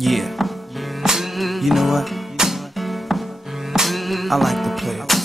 Yeah. You know what? I like the players.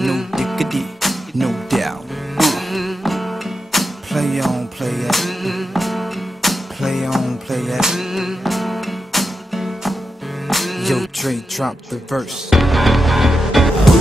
No diggity, no doubt. Play on, play it. Play on, play it. Yo, Dre, drop the verse.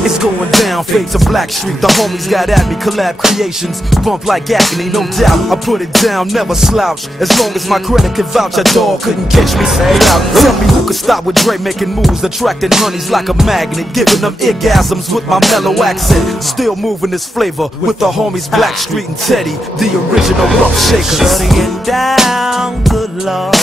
It's going down, fades of Blackstreet. The homies got at me, collab creations. Bump like agony, no doubt. I put it down, never slouch. As long as my credit can vouch, a dog couldn't catch me. Say out. Tell me who could stop with Dre making moves, attracting honeys like a magnet, giving them orgasms with my mellow accent. Still moving this flavor with the homies Blackstreet and Teddy, the original rough shakers. Shutting it down, good lord.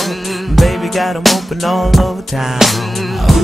Baby got 'em open all over town.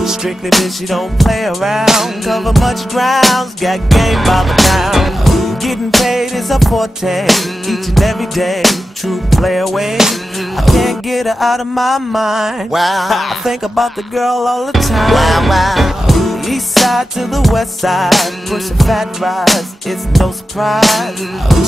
Strictly bitch, you don't play around. Cover much grounds, got game by the pound. Getting paid is a forte, each and every day. True play away. I can't get her out of my mind. Wow. I think about the girl all the time. Wow, wow. East side to the west side, pushing fat rides, it's no surprise.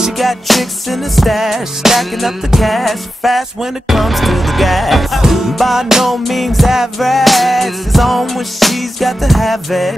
She got tricks in the stash, stacking up the cash, fast when it comes to the gas. By no means average, it's on when she's got to have it.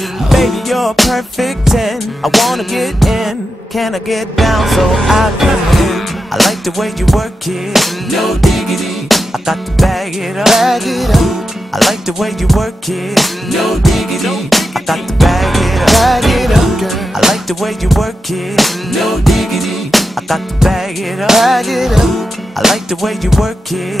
Baby, you're a perfect 10, I wanna get in, can I get down so I can? I like the way you work it, no diggity. I got to bag it up. Bag it up, I like the way you work it. No diggity. I got to bag it up. bag it up, girl. I like the way you work it. No diggity. I got to bag it up. Bag it up, I like the way you work it.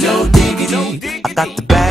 No diggity. I got to bag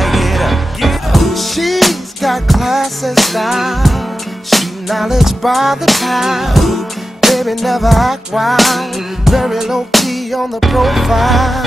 style. Street knowledge by the pound. Baby never act wild. Very low key on the profile.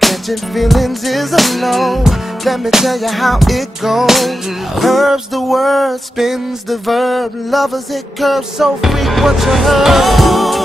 Catching feelings is a no. Let me tell you how it goes. Curves the word, spins the verb. Lovers it curves so frequent you heard.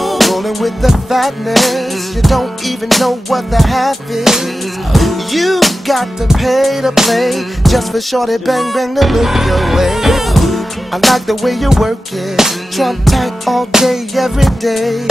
With the fatness, you don't even know what the half is. You got to pay to play just for shorty bang bang to look your way. I like the way you work it, trump tight all day, every day.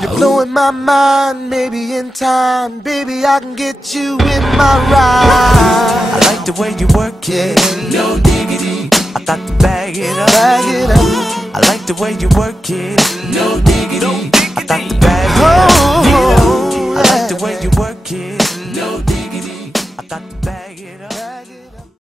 You're blowing my mind, maybe in time, baby I can get you in my ride. I like the way you work it. No diggity. I got to bag it up. Bag it up, I like the way you work it. No diggity. I thought oh. I oh, oh, oh, like the way you work it. No diggity. I thought the